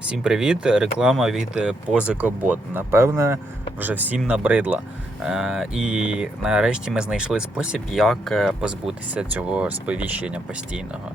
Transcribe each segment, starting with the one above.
Всім привіт! Реклама від Позикобот. Напевне, вже всім набридла. Е, І нарешті ми знайшли спосіб, як е, позбутися цього сповіщення постійного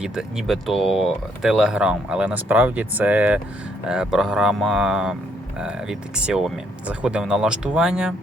від нібито Telegram. Але насправді це е, програма е, від Xiaomi. Заходимо в налаштування,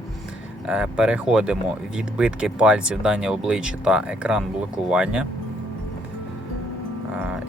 е, переходимо відбитки пальців, дані обличчя та екран блокування.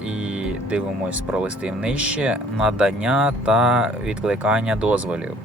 І дивимось пролистив нижче надання та відкликання дозволів.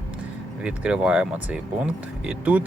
Відкриваємо цей пункт. І тут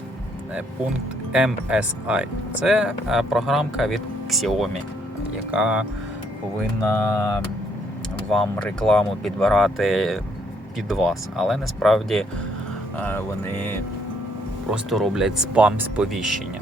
е, пункт MSI. Це е, програмка від Xiaomi, яка повинна вам рекламу підбирати під вас. Але насправді е, вони просто роблять спам сповіщення.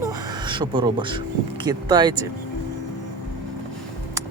Ну, що поробиш? Китайці.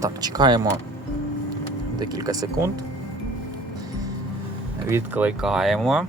Так, чекаємо декілька секунд. Відкликаємо.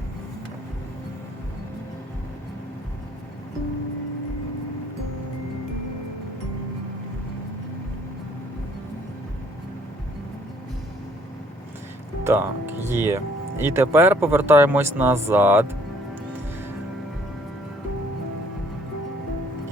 Так, є. І тепер повертаємось назад.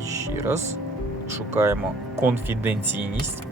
І ще раз. Шукаємо конфіденційність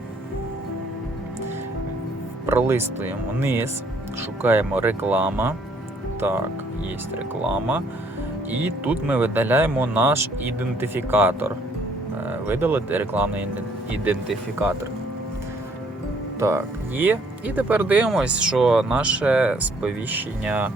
пролистуємо низ, шукаємо реклама. Так, є реклама. І тут ми видаляємо наш ідентифікатор. Е, Видалити рекламний ідентифікатор. Так, є. І тепер дивимось, що наше сповіщення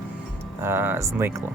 е, зникло.